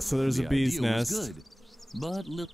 So there's the a bee's nest. good, but li-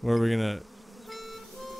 Where are we gonna?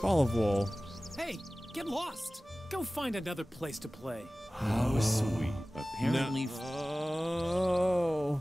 Ball of wool. Hey, get lost. Go find another place to play. how sweet. Apparently, No. Oh.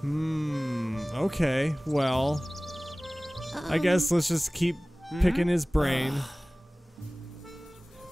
Hmm. Okay. Well, I guess let's just keep picking his brain.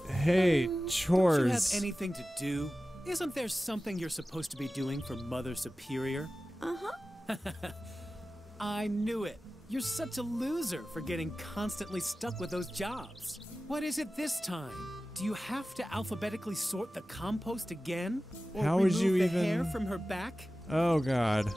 hey, chores. Don't you have anything to do? Isn't there something you're supposed to be doing for Mother Superior? Uh-huh. I knew it. You're such a loser for getting constantly stuck with those jobs. What is it this time? Do you have to alphabetically sort the compost again? Or How would remove you the even- hair from her back? oh God.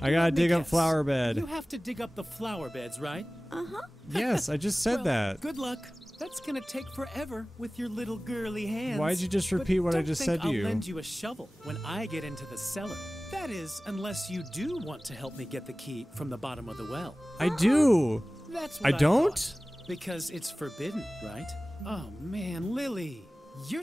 I gotta Let me dig up guess. flower bed. You have to dig up the flower beds, right? Uh-huh. yes, I just said Well, that. Good luck. That's gonna take forever with your little girly hands. Why'd you just But repeat what I just said to I'll you? lend you a shovel when I get into the cellar. That is, unless you do want to help me get the key from the bottom of the well. I do. That's I I, don't? thought. Because it's forbidden, right? Oh man, Lily. You're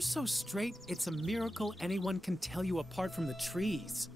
so straight, it's a miracle anyone can tell you apart from the trees.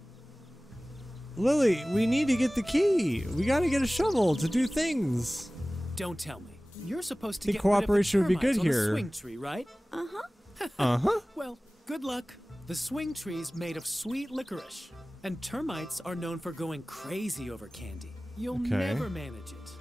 Lily, we need to get the key. We gotta get a shovel to do things. Don't tell me. You're supposed to Think get cooperation would be good here. The swing tree, right? Uh huh. Uh huh. Well, good luck. The swing tree's made of sweet licorice, and termites are known for going crazy over candy. You'll Okay. never manage it.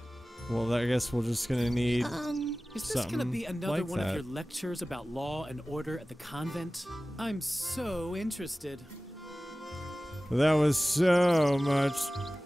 Well, I guess we're just gonna need. Um, Is this gonna be another like one that. of your lectures about law and order at the convent? I'm so interested. That was so much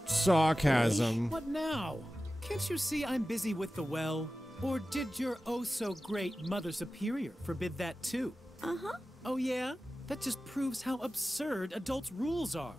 sarcasm. What now? Can't you see I'm busy with the well? Or did your oh so great Mother Superior forbid that too? uh huh. Oh yeah? That just proves how absurd adults' rules are.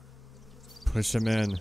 Push him in.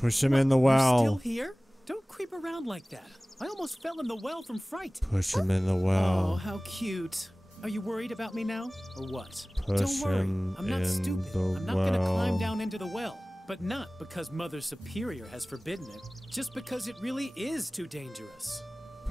Push him in the You're still here? Don't creep around like that. I almost fell in the well from fright. Push him in the well. Oh, how cute. Are you worried about me now? Or what? Push Don't worry. him I'm not stupid. I'm not gonna climb down into the well. But not because Mother Superior has forbidden it, just because it really is too dangerous.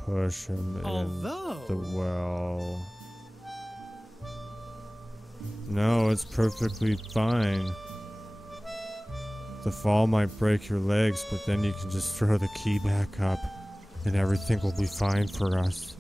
Push him in the well. No, it's perfectly fine. The fall might break your legs, but then you can just throw the key back up, and everything will be fine for us.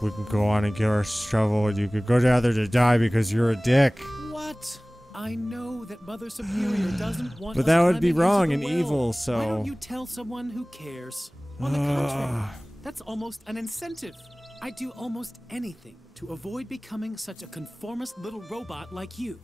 We can go on and get our shovel, and you could go down there to die because you're a dick. What? I know that Mother Superior doesn't want But that would be wrong and well. evil, Why so- don't you tell someone who cares? On the contrary, ah. That's almost an incentive. I'd do almost anything to avoid becoming such a conformist little robot like you.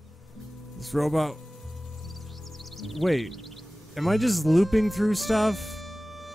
This robot. Wait, am I just looping through stuff?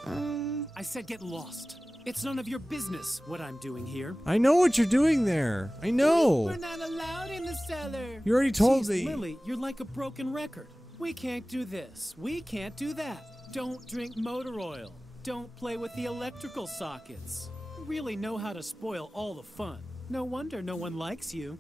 Um, I said get lost. It's none of your business what I'm doing here. I know what you're doing there. I know. We're not allowed in the cellar. You already told Jeez, me. Lily, you're like a broken record. We can't do this. We can't do that. Don't drink motor oil. Don't play with the electrical sockets. You really know how to spoil all the fun. No wonder no one likes you.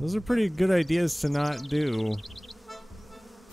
Those are pretty good ideas to not do.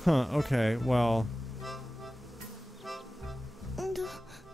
Huh, okay, well.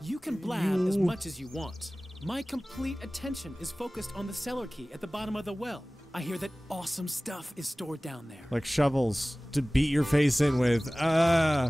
You can blab as much as you want. My complete attention is focused on the cellar key at the bottom of the well. I hear that awesome stuff is stored down there. Like shovels to beat your face in with. Ah!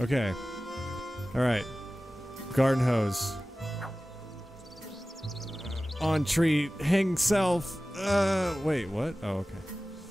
Okay. Alright. Garden hose. On tree. Hang self. Uh, wait, what? Oh, okay.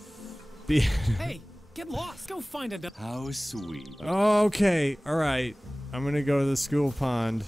Be. Hey, get lost. Go find another. how sweet. okay, alright. I'm gonna go to the school pond.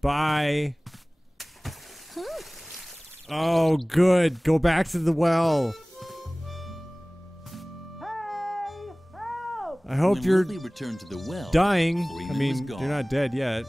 Bye. Oh, good. Go back to the well. I hope you're returned to the well, dying. I Freeman was mean, you're not dead yet.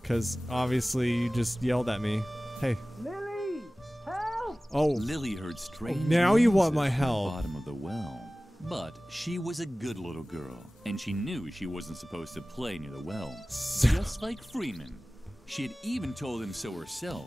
Because obviously you just yelled at me. Hey. Lily, help! Oh, Lily heard strange now you want noises my from the help. bottom of the well. But she was a good little girl, and she knew she wasn't supposed to play near the well. Just like Freeman. She had even told him so herself.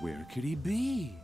Where could he be?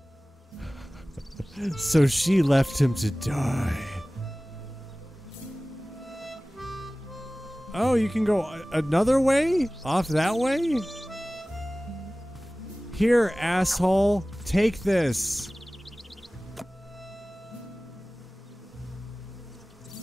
so she left him to die. Oh, you can go another way? Off that way? Here, asshole. Take this.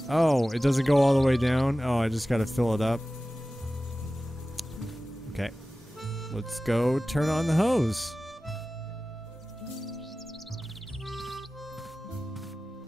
Oh, it doesn't go all the way down? Oh, I just gotta fill it up. Okay. Let's go turn on the hose.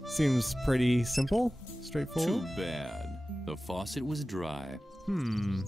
Seems pretty simple, straightforward. Too bad. The faucet was dry. Hmm.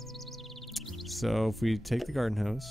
So if we take the garden hose,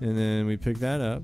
and then we pick that up,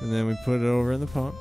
and then we put it over in the pump,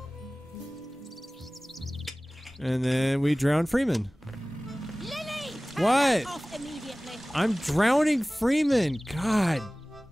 and then we drown Freeman. Lily! What? I'm drowning Freeman. God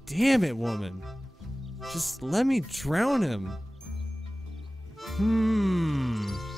damn it, woman. Just let me drown him. Hmm.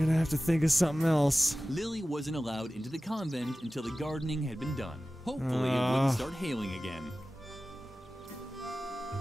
I'm gonna have to think of something else. Lily wasn't allowed into the convent until the gardening had been done. Hopefully, it Ah. wouldn't start hailing again.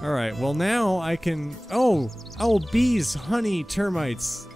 All right. Well, now I can. Oh, oh, bees, honey, termites.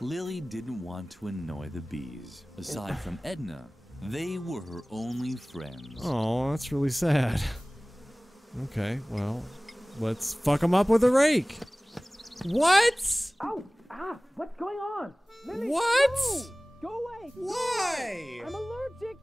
Lily didn't want to annoy the bees. Aside from Edna, they were her only friends. Oh, that's really sad. Okay. Well, let's fuck them up with a rake. What? Oh, ah, what's going on? Lily, What? no! Go away! Why? I'm allergic!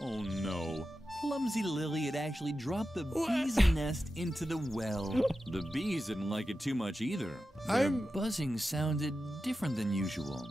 Oh no. Clumsy Lily had actually dropped the bee's nest into the well. The bees didn't like it too much either. Their I'm- buzzing sounded different than usual.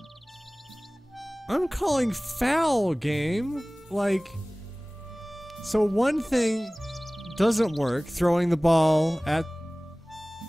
I'm calling foul game. Like, so one thing doesn't work, throwing the ball at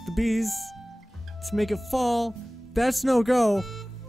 the bees to make it fall. That's no go,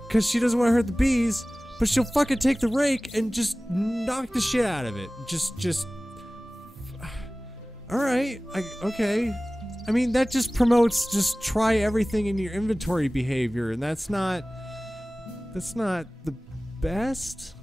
because she doesn't want to hurt the bees, but she'll fucking take the rake and just knock the shit out of it. Just, just. Alright, I, okay. I mean, that just promotes just try everything in your inventory behavior, and that's not. That's not the best.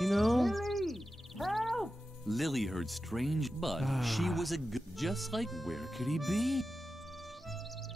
You know? Lily! Help! Lily heard strange, but ah. she was a good. Just like, where could he be?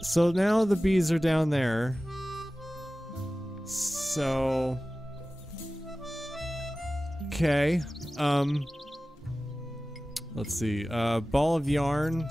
So now the bees are down there. So. Okay. Um. Let's see. Uh, ball of yarn.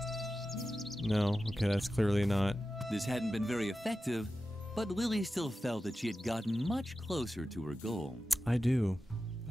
No. Okay, that's clearly not. This hadn't been very effective, but Lily still felt that she had gotten much closer to her goal. I do.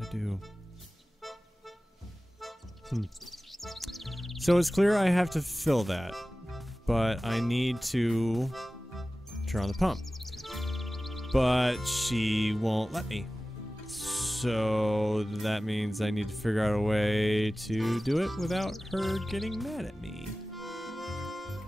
I do. Hmm. So it's clear I have to fill that, but I need to turn on the pump. But she won't let me. So that means I need to figure out a way to do it without her getting mad at me.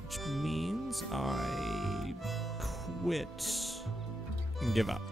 Which means I quit and give up.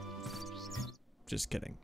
Just kidding.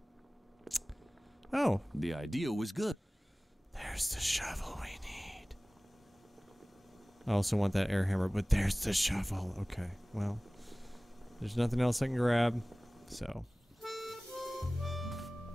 Oh, The idea was good. there's the shovel we need. I also want that air hammer, but there's the shovel. Okay, well, there's nothing else I can grab, so.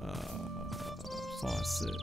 Uh, faucet.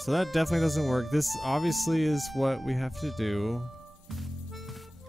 So that definitely doesn't work. This obviously is what we have to do.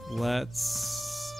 Let's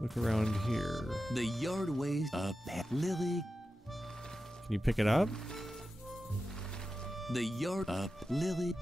look around here. The yard weighs up. Lily, Can you pick it up? the yard up. Lily.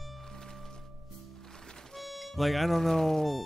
Like, I don't know.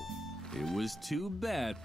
It was too bad.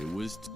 It was t-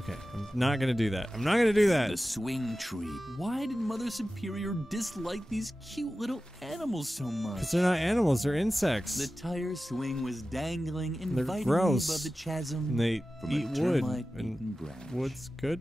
Okay, I'm not gonna do that. I'm not gonna do that. the swing tree. Why did Mother Superior dislike these cute little animals so much? Because they're not animals, they're insects. The tire swing was dangling, They're inviting above the chasm. and they from eat wood. And wood's good.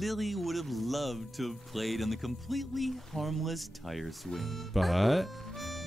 Lily would have loved to have played on the completely harmless tire swing. But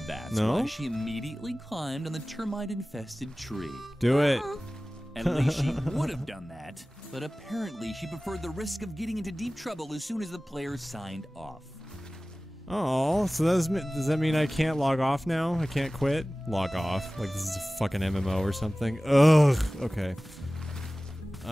That's No? why she immediately climbed on the termite-infested tree. do it. At least she would have done that. But apparently, she preferred the risk of getting into deep trouble as soon as the players signed off. Oh, so does does that mean I can't log off now? I can't quit? Log off. Like this is a fucking MMO or something. Ugh. Okay.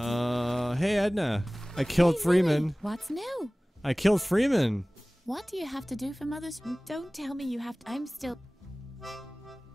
Uh, hey Edna. I killed Hey, Freeman. Lily, What's new? I killed Freeman. What do you have to do for Mother's? Don't tell me you have to. I'm still.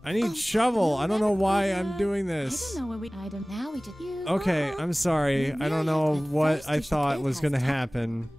I need Oh, shovel. I don't know why I'm doing I this. don't know where we. I don't. Now we just. You Okay, are- I'm sorry. You I don't know what I thought was gonna happen.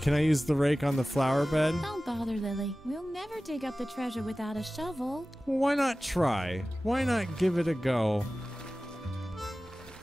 Can I use the rake on the flower bed? Don't bother, Lily. We'll never dig up the treasure without a shovel. Why not try? Why not give it a go?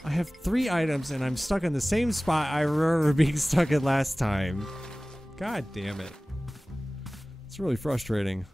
I have three items and I'm stuck in the same spot I remember being stuck in last time. God damn it. It's really frustrating.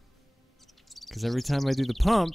Because every time I do the pump,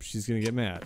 she's gonna get mad.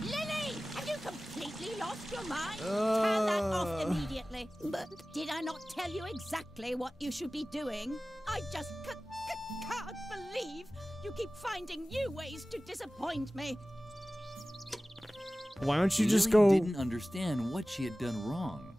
Lily, have you completely lost your mind? Turn that off immediately. But Did I not tell you exactly what you should be doing? I just c- c- can't believe you keep finding new ways to disappoint me. Why don't you just Lily go didn't understand what she had done wrong.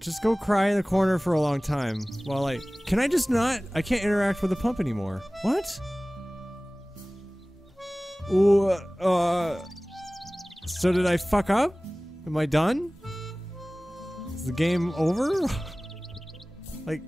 just go cry in the corner for a long time while I Can I just not? I can't interact with the pump anymore. What? Ooh, uh So did I fuck up? Am I done? Is the game over? like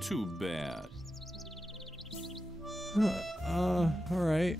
Too bad. uh all right.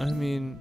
I mean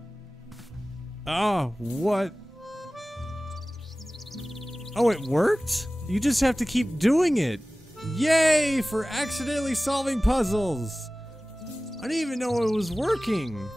Oh, what? Oh, it worked? You just have to keep doing it. Yay for accidentally solving puzzles. I didn't even know it was working.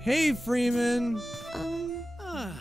Hey, Freeman. um, Ah,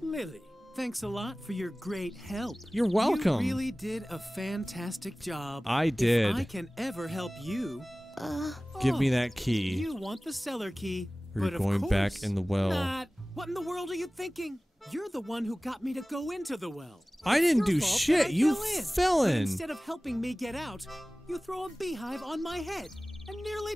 Lily, thanks a lot for your great help. You're welcome. You really did a fantastic job. I did. If did. I can ever help you. Uh, Give me Oh, that key. You want the cellar key. But of going back in the well. Not. What in the world are you thinking? You're the one who got me to go into the well. I It's didn't do shit. You fell in. fell in. Instead of helping me get out, you throw a beehive on my head and nearly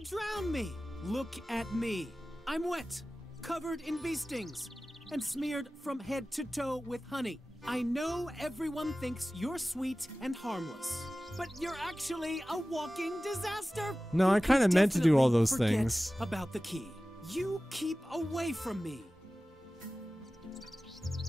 drown me. Look at me. I'm wet, covered in bee stings, and smeared from head to toe with honey. I know everyone thinks you're sweet and harmless, but you're actually a walking disaster. No, You I kinda meant to do all those things. About the key. You keep away from me.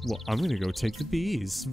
Well, I'm gonna go take the bees.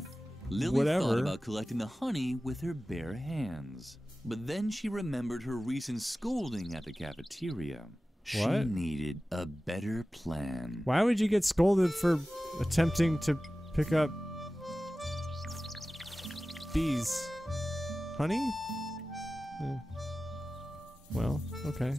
Lily Whatever. thought about collecting the honey with her bare hands. But then she remembered her recent scolding at the cafeteria. She What? needed a better plan. Why would you get scolded for attempting to pick up bees? Honey? Eh. Well, okay.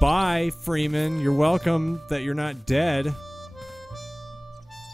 Bye, Freeman. You're welcome that you're not dead.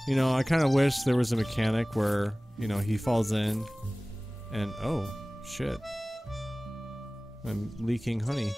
You know, I kind of wish there was a mechanic where, you know, he falls in and, oh, shit. I'm leaking honey.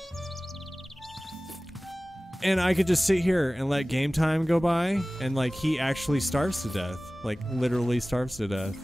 And I could just sit here and let game time go by, and like he actually starves to death, like literally starves to death,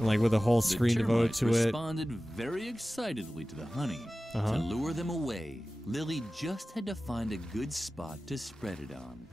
and like with a whole screen devoted to it. responded very excitedly to the honey. Uh-huh. To lure them away, Lily just had to find a good spot to spread it on.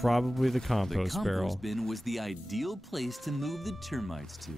Probably the compost, The compost, compost barrel. bin was the ideal place to move the termites to.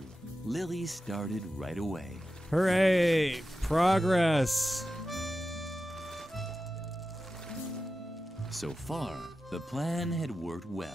Lily started right away. Hooray! Progress. So far, the plan had worked well.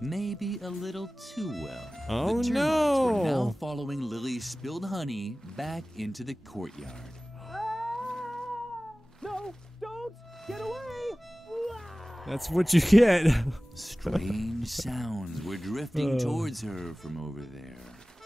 Maybe a little too well. Oh, the termites no. Were now following Lily's spilled honey back into the courtyard. Ah! No, don't get away! That's what you get. Strange sounds were drifting Oh. towards her from over there.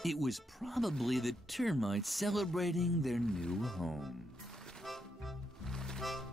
It was probably the termites celebrating their new home.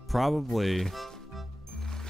Probably.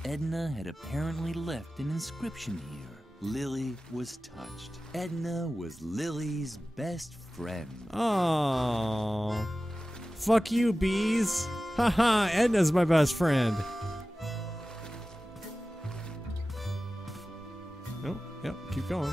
Edna had apparently left an inscription here. Lily was touched. Edna was Lily's best friend. Oh. Fuck you, bees. Haha, Edna's my best friend. Oh, yep, keep going.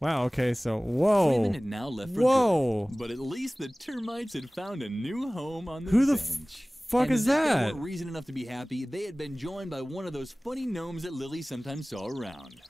Wow, okay, so, whoa. Freeman had now left for Whoa. good, but at least the termites had found a new home on the Who the bench. fuck and is that? weren't reason enough to be happy, they had been joined by one of those funny gnomes that Lily sometimes saw around.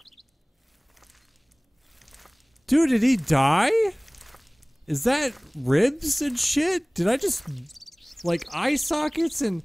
Dude, did he die? Is that ribs and shit? Did I just like eye sockets and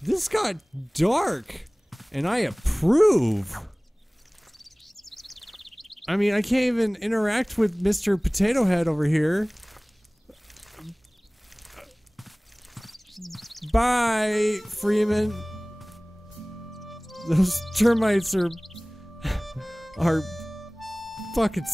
this got dark and I approve. I mean, I can't even interact with Mr. Potato Head over here. Bye, Freeman. those termites are are fucking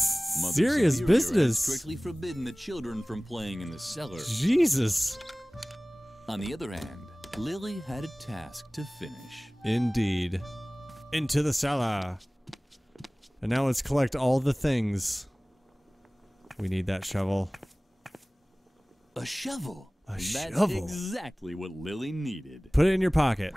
Mother serious Superior business. strictly forbidden the children from playing in the cellar. Jesus. On the other hand, Lily had a task to finish. Indeed. Into the cellar. And now let's collect all the things. We need that shovel. A shovel. A That's shovel. exactly what Lily needed. Put it in your pocket.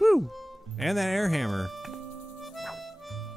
Woo! And that air hammer.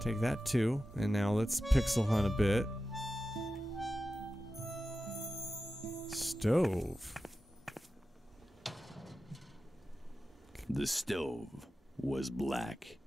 Take that too. And now let's pixel hunt a bit. Stove. The stove was black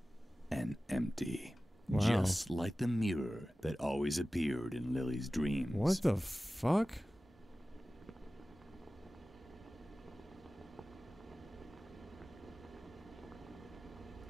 and empty. Wow. Just like the mirror that always appeared in Lily's dreams. What the fuck?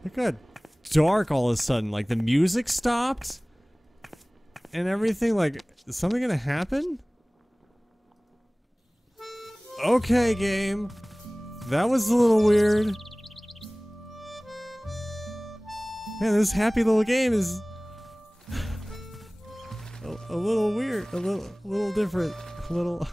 It got dark all of a sudden. Like the music stopped and everything. Like, is something gonna happen? Okay, game. That was a little weird. Man, this happy little game is a, a little weird, a little, a little different, a little.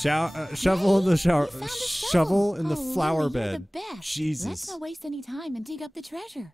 Show, uh, shovel in the shower, We found a shovel in the Oh, flower Lily, you're bed. the best. Let's not waste any time and dig up the treasure.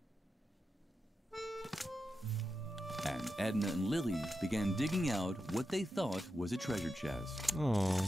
And Edna and Lily began digging out what they thought was a treasure chest. Oh,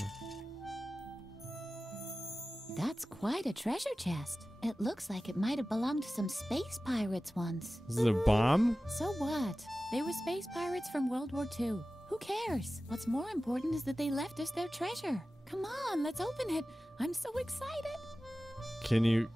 That's quite a treasure chest. It looks like it might have belonged to some space pirates once. is it a bomb? So what? They were space pirates from World War II. Who cares? What's more important is that they left us their treasure. Come on, let's open it. I'm so excited. Can you?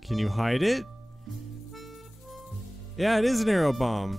Can you hide it? Yeah, it is an arrow bomb.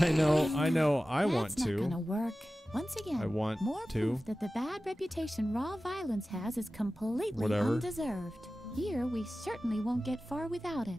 I know, I know. I That's want not to. gonna work. Once again, I want more to. proof that the bad reputation raw violence has is completely Whatever. undeserved. Here, we certainly won't get far without it.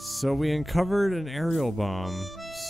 So we uncovered an aerial bomb.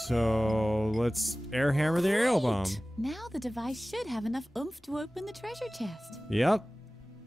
So let's air hammer the aerial bomb. Great! Now the device should have enough oomph to open the treasure chest. Yep.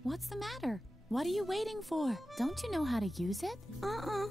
What's the matter? What are you waiting for? Don't you know how to use it? Uh-uh.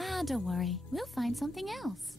Ah, don't worry. We'll find something else.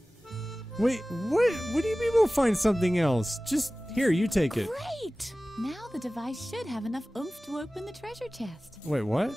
Wait, what? What do you mean we'll find something else? Just here, you take it. Great! Now the device should have enough oomph to open the treasure chest. Wait, what?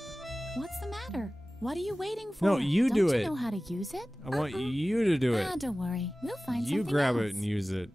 What's the matter? What are you waiting for? No, you Don't do you it. know how to use it? I want Uh-uh. you to do it. Ah, don't worry. We'll find You something grab else. it and use it.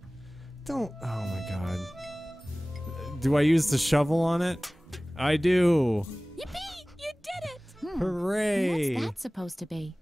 Don't. Oh my god. Do I use the shovel on it? I do. Yippee! You did it! Hmm. Hooray! What's that supposed to be?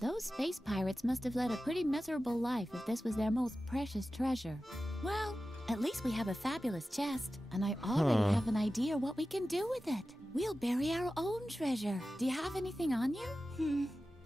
Those space pirates must have led a pretty miserable life if this was their most precious treasure. Well, at least we have a fabulous chest, and I already Huh. have an idea what we can do with it. We'll bury our own treasure. Do you have anything on you? Hmm.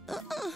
Uh-uh.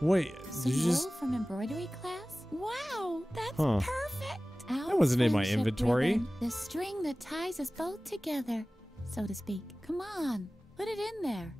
Wait, Some did you just? from embroidery class? Wow, that's Huh. perfect. Our That wasn't in my inventory. ribbon, the string that ties us both together, so to speak. Come on, put it in there.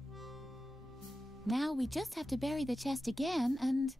Now we just have to bury the chest again and.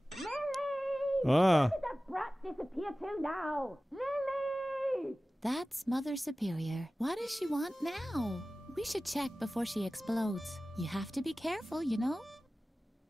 Ah, The brat disappear to now! Lily! That's Mother Superior. What does she want now? We should check before she explodes. You have to be careful, you know?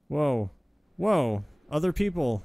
whoa, whoa! Other people.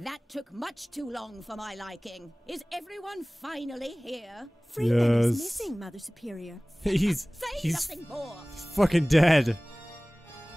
That took much too long for my liking. Is everyone finally here? Freeman is missing, Mother Superior. He's Say he's nothing more. fucking dead.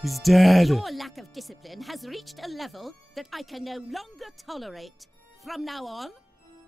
He's dead. Your lack of discipline has reached a level that I can no longer tolerate. From now on,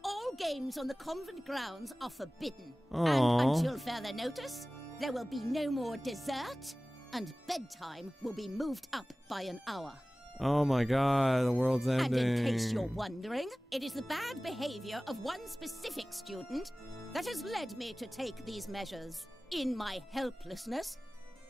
all games on the convent grounds are forbidden. Aw. And until further notice, there will be no more dessert, and bedtime will be moved up by an hour. Oh my god, the world's ending. And in case you're wondering, it is the bad behavior of one specific student that has led me to take these measures. In my helplessness,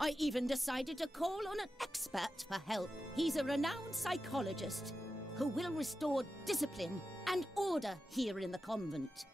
I even decided to call on an expert for help. He's a renowned psychologist who will restore discipline and order here in the convent.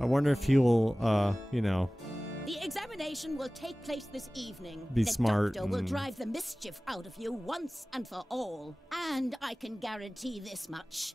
I wonder if he will, uh, you know, The examination will take place this evening. Be the smart doctor will drive the mischief out of you once and for all. And I can guarantee this much.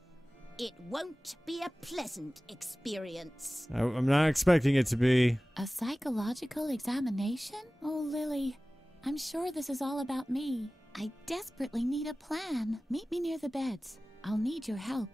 It won't be a pleasant experience. I, I'm not expecting it to be. A psychological examination? Oh, Lily, I'm sure this is all about me. I desperately need a plan. Meet me near the beds. I'll need your help.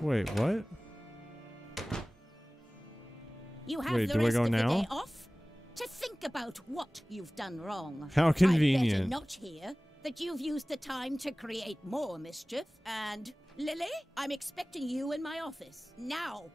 Wait, what? You have Wait, the do I rest go of the now? day off to think about what you've done wrong. How convenient. I convenient. better not hear that you've used the time to create more mischief. And Lily, I'm expecting you in my office now.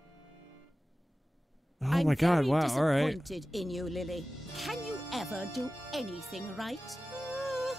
Oh I'm my god, wow, alright. disappointed in you, Lily. Can you ever do anything right? Uh,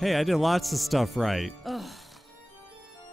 Hey, I did lots of stuff right.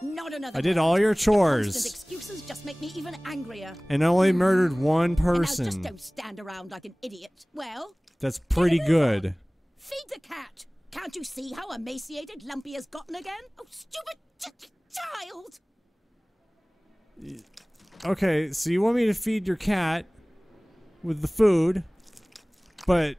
not another. I did all your chores. excuses just make me even angrier. And I only murdered one And person. just don't stand around like an idiot. Well, That's pretty good. feed the cat. Can't you see how emaciated Lumpy has gotten again? Oh, stupid child! Okay, so you want me to feed your cat with the food, but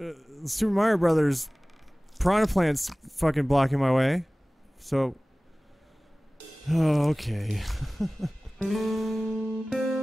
uh, Super Mario Brothers Piranha Plant's fucking blocking my way. So, oh, okay.